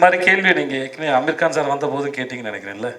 மாதிரி கேள்வி நீங்க ஏற்கனவே அமீர் கான் சார் வந்த போது கேட்டீங்கன்னு நினைக்கிறேன்ல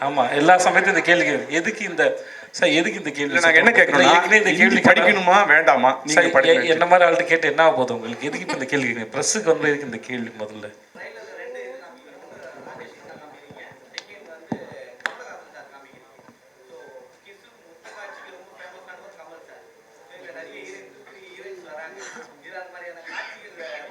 ஆமா எல்லா சமயத்தையும் இந்த கேள்வி கேட்கு- எதுக்கு இந்த சார் எதுக்கு இந்த கேள்வி? இல்ல நாங்க என்ன இல்ல, கேட்கறோம் ஏற்கனவே இந்த கேள்வி படிக்கணுமா? வேண்டாமா? நீங்க சார், என்ன மாதிரி ஆள்கிட்ட கேட்டு என்ன ஆக போகுது உங்களுக்கு? எதுக்கு இப்ப இந்த கேள்வி கேட்குறீங்க? ப்ரெஸ்ஸுக்கு வந்து எதுக்கு இந்த கேள்வி முதல்ல.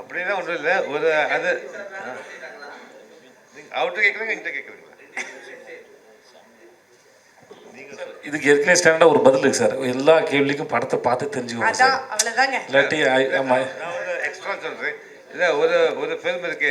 அப்படிலாம் ஒன்றும் இல்லை. ஒரு அது அவர்கிட்ட கேட்குறீங்க என்கிட்ட கேட்குறீங்களா இதுக்கு ஏற்கனவே ஸ்டாண்டர்டாக ஒரு பதில் இருக்கு சார். எல்லா கேள்விக்கும் படத்தை பார்த்து தெரிஞ்சுக்கோங்க சார். இல்லாட்டி எக்ஸ்ட்ரா சொல்கிறேன் இல்லை ஒரு ஒரு ஃபிலிம் இருக்கு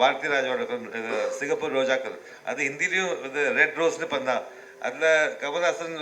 பாரதி ராஜாவோட ஃபிலிம் இது சிங்கப்பூர் ரோஜாக்கள். அது ஹிந்திலையும் இது ரெட் ரோஸ்னு பண்ணா. அதில் கமல்ஹாசன்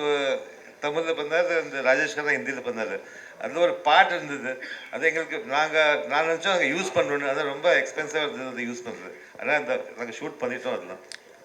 தமிழ்ல பண்ணார் இந்த ராஜேஷ் கண்ணா ஹிந்தியில் பண்ணார் அதில் ஒரு பாட்டு இருந்தது. அது எங்களுக்கு நாங்கள் நான் நினச்சோம் அங்கே யூஸ் பண்ணணும்னு. அது ரொம்ப எக்ஸ்பென்சிவாக இருந்தது அதை யூஸ் பண்ணுறது ஆனால் அந்த நாங்கள் ஷூட் பண்ணிட்டோம் அதெல்லாம்.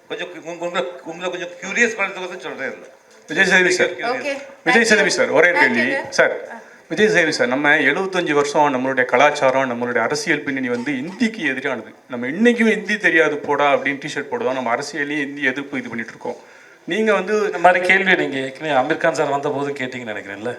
கொஞ்சம் உங்க- உங்களை உங்களை கொஞ்சம் க்யூரியஸ் பண்ணுறதுக்கு சொல்கிறேன் இல்லை Vijay Sethupathi sir. Okay Vijay Sethupathi sir ஒரே கேள்வி. சார் விஜய் சேதுபதி சார் நம்ம எழுபத்தஞ்சு வருஷம் நம்மளுடைய கலாச்சாரம் நம்மளுடைய அரசியல் பின்னணி வந்து இந்திக்கு எதிரானது. நம்ம இன்னைக்கும் இந்தி தெரியாது போடா அப்படின்னு டிஷர்ட் போடுவோம் நம்ம அரசியலையும் இந்தி எதிர்ப்பு இது பண்ணிட்டு இருக்கோம். நீங்க வந்து இந்த மாதிரி கேள்வி நீங்க ஏற்கனவே அமீர் கான் சார் வந்த போது கேட்டீங்கன்னு நினைக்கிறேன்ல.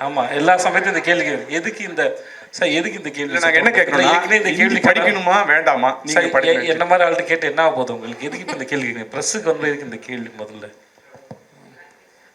ஆமா எல்லா சமயத்தையும் இந்த கேள்வி கேட்கு- எதுக்கு இந்த சார் எதுக்கு இந்த கேள்வி இல்ல நாங்க என்ன கேட்கறோம் ஏற்கனவே இந்த கேள்வி படிக்கணுமா வேண்டாமா? நீங்க சார், எ- படிக்கணும் என்ன மாதிரி ஆள்கிட்ட கேட்டு என்ன போகுது உங்களுக்கு? எதுக்கு இப்ப இந்த கேள்வி ப்ரெஸ்ஸுக்கு வந்து எதுக்கு இந்த கேள்வி முதல்ல.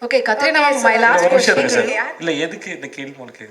Okay Katrina my last question இல்ல எதுக்கு இந்த கேள்வி உங்களுக்கு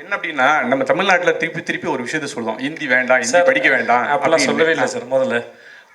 என்ன அப்படின்னா நம்ம தமிழ்நாட்டுல திருப்பி திருப்பி ஒரு விஷயத்த சொல்லுவோம் இந்தி வேண்டாம் இந்தி சார், படிக்க வேண்டாம் அப்பெல்லாம். சொல்லவே இல்லை சார் முதல்ல.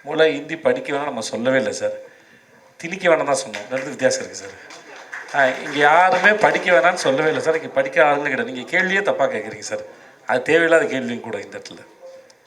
முதல்ல ஹிந்தி படிக்க வேணாம் நம்ம சொல்லவே இல்லை சார். திணிக்க வேணாம் தான் சொன்னோம். ரெண்டு வித்தியாசம் இருக்குது சார். ஆ, இங்க யாருமே படிக்க வேணாம்னு சொல்லவே இல்லை சார். இங்கே படிக்க ஆளுங்க கிடையாது. நீங்கள் கேள்வியே தப்பாக கேட்குறீங்க சார். அது தேவையில்லாத கேள்வியும் கூட இந்த இடத்துல.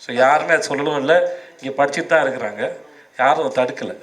ஸோ யாருமே அது சொல்லவும் இல்லை. இங்கே படிச்சுட்டு தான் இருக்கிறாங்க. யாரும் அதை தடுக்கலை.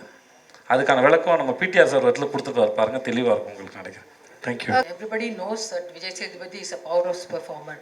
அதுக்கான விளக்கம் நம்ம பிடிஆர் சார் இடத்துல கொடுத்துட்டு பாருங்க. தெளிவாக இருக்கும் உங்களுக்கு நினைக்கிறேன். Thank you Everybody knows that Vijay Sethupathi is a powerhouse performer.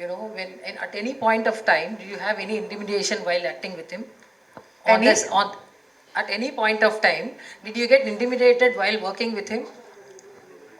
You know, when and at any point of time, do you have any intimidation while acting with him? On Any? this, on at any point of time, did you get intimidated while working with him?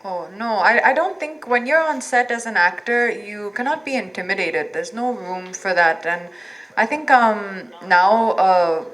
Oh, no, I, I don't think when you're on set as an actor, you cannot be intimidated. There's no room for that. And I think um, now, uh,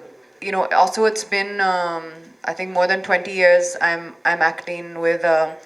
you know, also it's been, um, I think, more than 20 years I'm, I'm acting with, uh,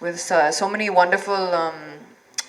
with uh, so many wonderful um,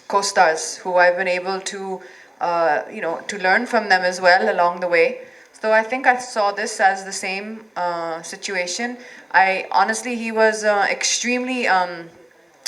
co stars who I've been able to, uh, you know, to learn from them as well along the way. So I think I saw this as the same uh, situation. I honestly, he was uh, extremely. Um,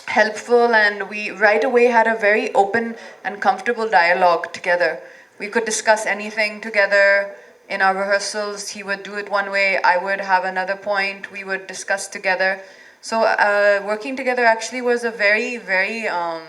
helpful and we right away had a very open and comfortable dialogue together we could discuss anything together in our rehearsals he would do it one way i would have another point we would discuss together so uh, working together actually was a very very um,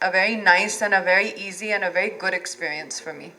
a very nice and a very easy and a very good experience for me